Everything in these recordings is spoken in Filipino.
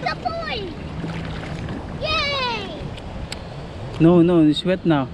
The point? Yay! No, no, it's wet now.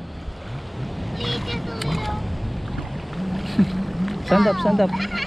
Please, just a little. Stand up, stand up.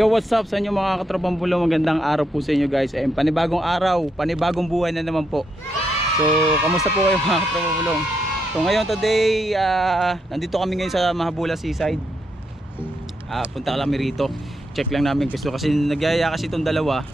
Yo, what's up sa inyo mga katropang bulo? Magandang araw po sa inyo guys. Ayun, panibagong araw, panibagong buhay na naman po. So, kamusta po kayo mga katropang bulong? So, ngayon today, ah, nandito kami ngayon sa Mahabula Seaside. Ah, punta kami rito. Check lang namin gusto kasi nagyaya kasi itong dalawa.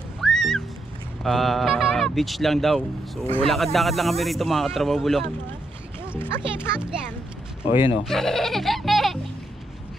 Ah, beach lang daw. So, lakad-lakad lang kami rito mga katropang bulong. Okay, pop them. Oh, yun oh.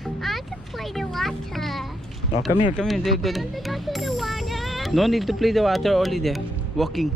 I want to play the water. Oh, come here, come here. Go go water. No need to play the water only there. Walking.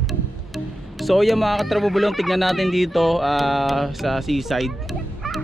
So yung mga katrabubulong tignan natin dito ah, sa seaside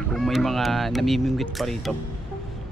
kung may mga namimingwit pa rito.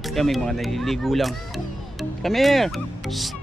Kaya may mga naliligo lang. Come here. Shh.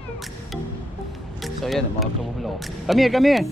So yan mga katrabubulong. Come here, come here.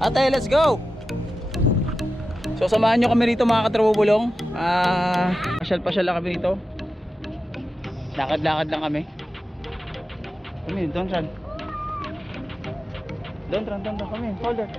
Ate, let's go. So samahan nyo kami rito mga katrabubulong. Ah, pasyal-pasyal lang kami rito. Lakad-lakad lang kami. Don't run. Don't run, don't run. Come here, hold it.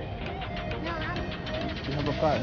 You have a car.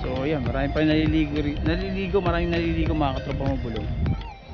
So yan, marami pa naliligo, naliligo, maraming naliligo mga katropa mo bulong.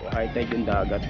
So high tide yung dagat.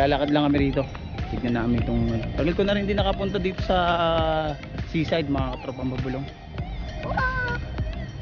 Lalakad lang kami rito. Tignan namin itong... Tagal ko na rin din nakapunta dito sa seaside mga katropa mo bulong.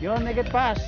Yon, make it pass.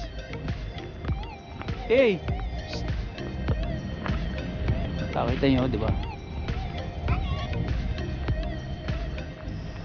Hey. Nakita nyo, di ba?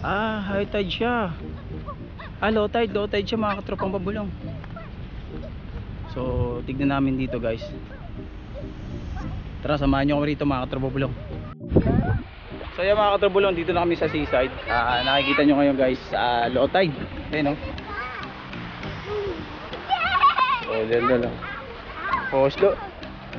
Ah, high tide siya. Ah, low tide, low tide siya mga katropang pabulong. So, tignan namin dito guys. Tara, samahan nyo kami rito mga katropang pabulong. So, yan mga katropang dito na kami sa seaside. Ah, nakikita nyo ngayon guys, ah, low tide. Ayun oh. Oh, lang. Oh, slow.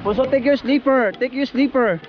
Also, take your sleeper. Take your sleeper.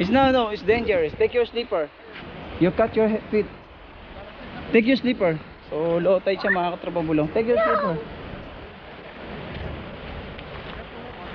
It's no, no, it's dangerous. Take your sleeper. You cut your feet. Take your sleeper. So, low tide siya mga katrababulong. Take your sleeper.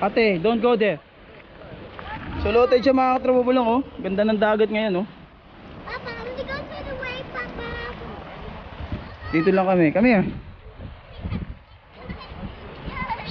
Ate, don't go there. So, low tide siya mga katrababulong, oh. Ganda ng dagat ngayon, oh. Papa, I'm gonna go to the way, Papa. Dito lang kami. Come here.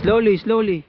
Slowly, slowly.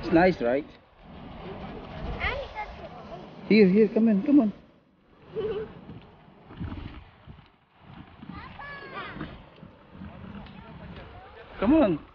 It's nice, right? Here, here, come on, come on. Come on.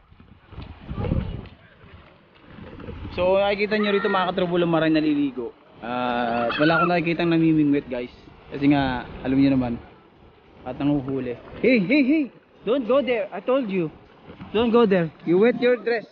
So nakikita nyo rito mga katrubulong maray naliligo. Ah, wala akong nakikita namimingwit guys. Kasi nga, alam niyo naman, at nanguhuli. Hey, hey, hey! Don't go there. I told you. Don't go there. You wet your dress.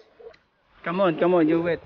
Come on, come on, you wet.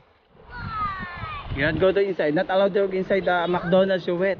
You not go to inside. Not allowed to go inside the McDonald's. You wet.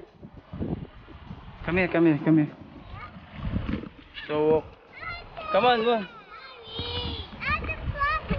Come here, come here, come here. So, come on, go. Add the fluffy.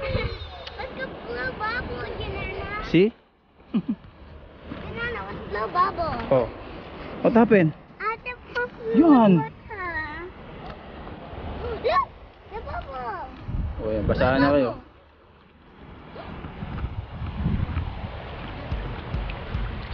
Let's go blow bubble again, Nana. See? Nana, let's blow bubble. Oh. What happened? The fluffy Yun. Look, the bubble. Oh, yan. Basahan na kayo.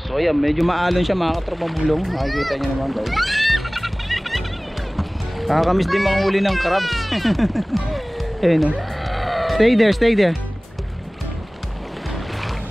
So, ayan. Medyo maalon siya mga katropang bulong. Makikita nyo naman guys. Kakamiss din mga huli ng crabs. eh, no? Stay there, stay there.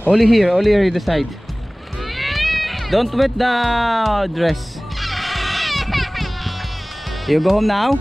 Only here, only here the side. Don't wet the dress. You go home now?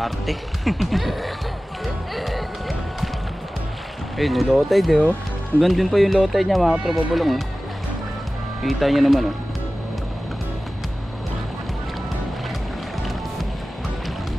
Arte. Ayun, yung low tide eh, oh. Hanggang din pa yung tide niya mga katrababulong oh. Kita niyo naman oh.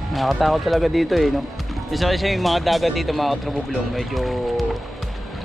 Nakakatakot talaga dito eh, no? Isa kasi yung mga dagat dito mga katrubulong, medyo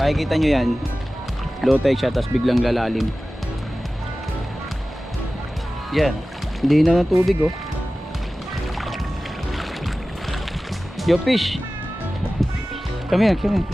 makikita nyo yan. Low tide siya, tapos biglang lalalim. Yan. Hindi na ng tubig oh. Yo fish. Come here, come here.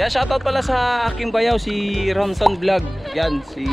Yan, shoutout pala sa aking bayaw si Romson Vlog. Yan, si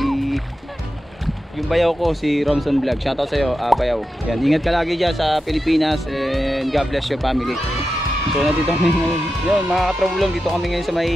yung bayaw ko si Romson Vlog. Shoutout sa iyo, ah, bayaw. Yan, ingat ka lagi diyan sa Pilipinas and God bless your family. So nandito kami ngayon. Yun, mga katrabulong, dito kami ngayon sa may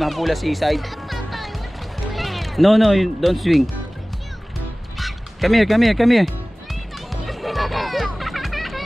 Mahbula Seaside. No, no, don't swing. Come here, come here, come here.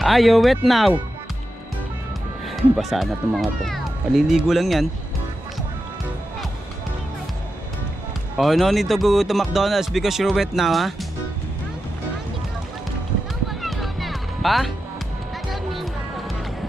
Ah, you're wet now. Basa na itong mga to. Maliligo lang yan. Oh, no need to go to McDonald's because you're wet now, ha? Ha? I don't need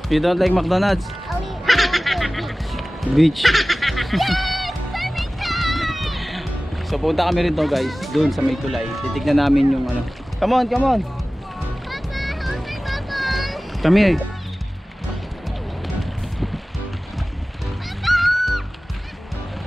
You don't like McDonald's? only the beach. Beach. Swimming time! So punta kami rin to guys, doon sa may tulay. Titignan namin yung ano. Come on, come on. Papa, my bubble? Come here.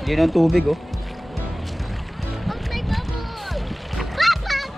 Hindi ng tubig oh. Papa,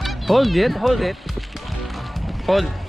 come Hold it, hold it. Hold.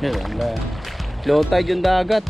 Wala. Low tide yung dagat.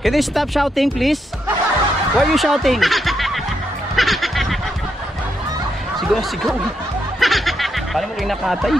Can you stop shouting please? Why are you shouting? Sigaw, sigaw. Paano mo kinakatay?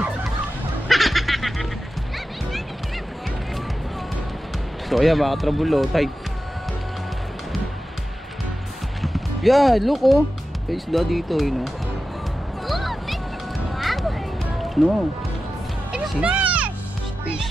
So ayan mga trouble low tide. Yeah, look oh. May isda dito, you know. Oh, is flower. No. It's See? fish. Fish.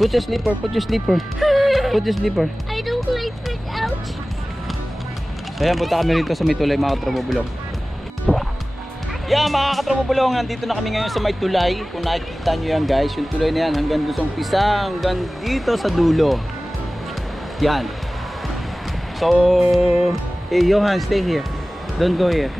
Put your slipper, put your slipper. Put your slipper. I don't like fish. Ouch. So ayan, punta kami rito sa may tulay mga katrobobulong. Yeah, mga katrobobulong, nandito na kami ngayon sa may tulay. Kung nakikita nyo yan guys, yung tulay na yan hanggang doon sa umpisa, hanggang dito sa dulo. Yan. So, hey Johan, stay here. Don't go here.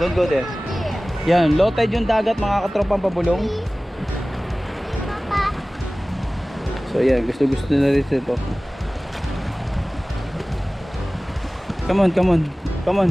Don't go there. Yan, low tide yung dagat mga katropang pabulong. So yan, gusto gusto na rin ito. Come on, come on. Come on.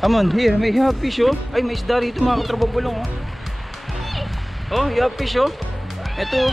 Come on, here, may you have fish oh. Ay, may isda rito mga katrabang bulong oh. Oh, you have fish oh. Ito oh.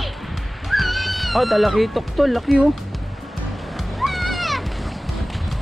Oh, talakitok to, laki oh.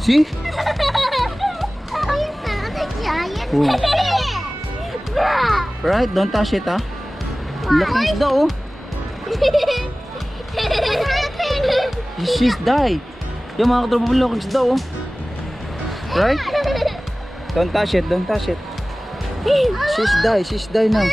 See? Oh. Right, don't touch it ah. Laki isda oh. what happened? She's die. Yung mga katrabang bulong, isda oh. Right? Don't touch it, don't touch it. She's die, she's die now.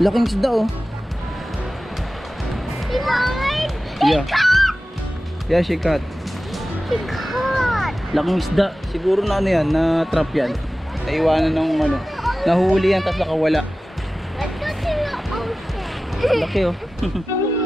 Laking isda oh. He died. Yeah. Yeah, she caught. He caught. Laking isda. Siguro na ano yan, na trap yan. Naiwanan ng ano. Nahuli yan tapos nakawala. Let's go to the ocean. Laki oh.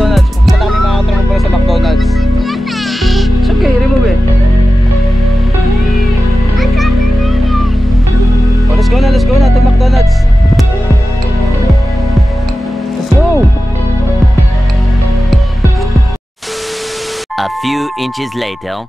McDonald's. Pupunta kami mga katrong pala sa McDonald's. It's okay, remove it. Oh, let's go na, let's go na to McDonald's. Let's go. A few inches later.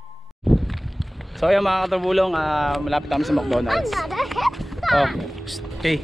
So ayan mga katrabulong, ah, malapit kami sa McDonald's. Another hipster. Oh, okay.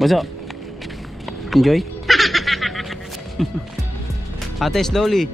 What's up? Enjoy. Ate, slowly.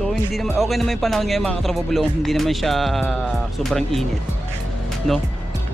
So hindi naman okay naman yung panahon ngayon mga katrababulong, hindi naman siya sobrang init. No?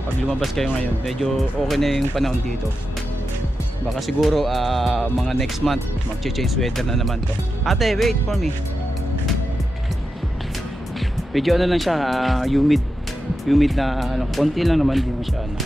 Pag lumabas kayo ngayon, medyo okay na yung panahon dito. Baka siguro ah, mga next month magche-change weather na naman to. Ate, wait for me. Medyo ano lang siya, ah, humid. Humid na ano, konti lang naman din siya ano.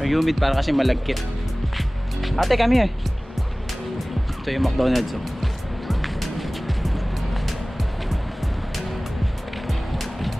Ah, humid para kasi malagkit. Ate, kami eh. Ito yung McDonald's oh.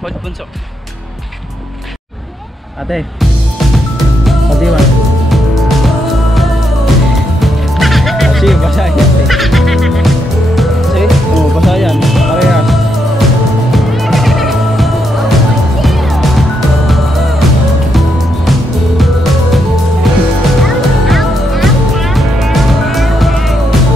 Bun bunso. Ate. Ate man. Sige, basa yan.